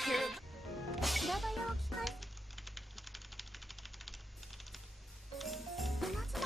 平場屋を機械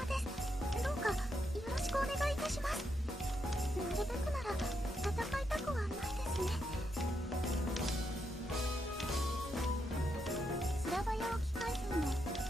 ですどうかよろしくお願いいたしますくなら戦いたくはないですね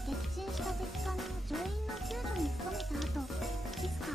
撃沈した敵艦の乗員の救助に努めた後キスカ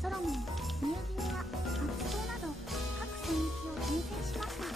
ソロモンニューギニア格闘など各戦域を転戦しました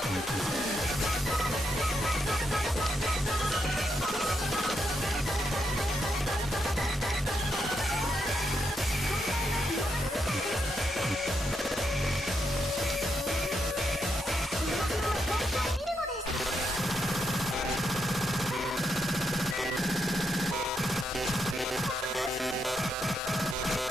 Thank you.